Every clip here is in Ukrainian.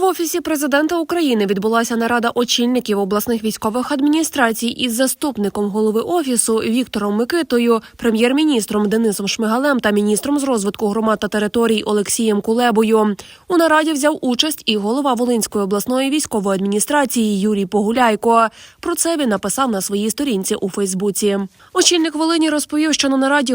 В офісі президента України відбулася нарада очільників обласних військових адміністрацій із заступником голови офісу Віктором Микитою, прем'єр-міністром Денисом Шмигалем та міністром з розвитку громад та територій Олексієм Кулебою. У нараді взяв участь і голова Волинської обласної військової адміністрації Юрій Погуляйко. Про це він написав на своїй сторінці у Фейсбуці. Очільник Волині розповів, що на нараді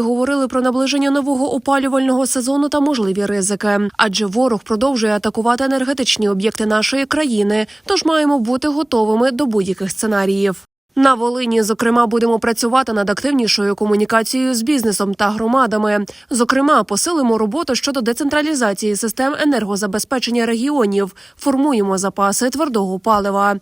говорили про наближення нового опалювального сезону та можливі ризики, адже ворог продовжує атакувати енергетичні об'єкти нашої країни, тож маємо бути готовими до будь-яких сценаріїв. На Волині, зокрема, будемо працювати над активнішою комунікацією з бізнесом та громадами. Зокрема, посилимо роботу щодо децентралізації систем енергозабезпечення регіонів, формуємо запаси твердого палива.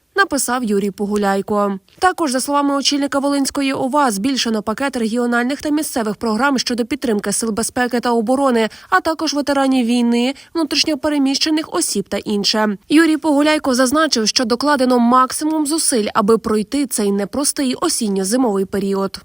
Написав Юрій Погуляйко. Також, за словами очільника Волинської ОВА, збільшено пакет регіональних та місцевих програм щодо підтримки сил безпеки та оборони, а також ветеранів війни, внутрішньопереміщених осіб та інше. Юрій Погуляйко зазначив, що докладено максимум зусиль, аби пройти цей непростий осінньо-зимовий період.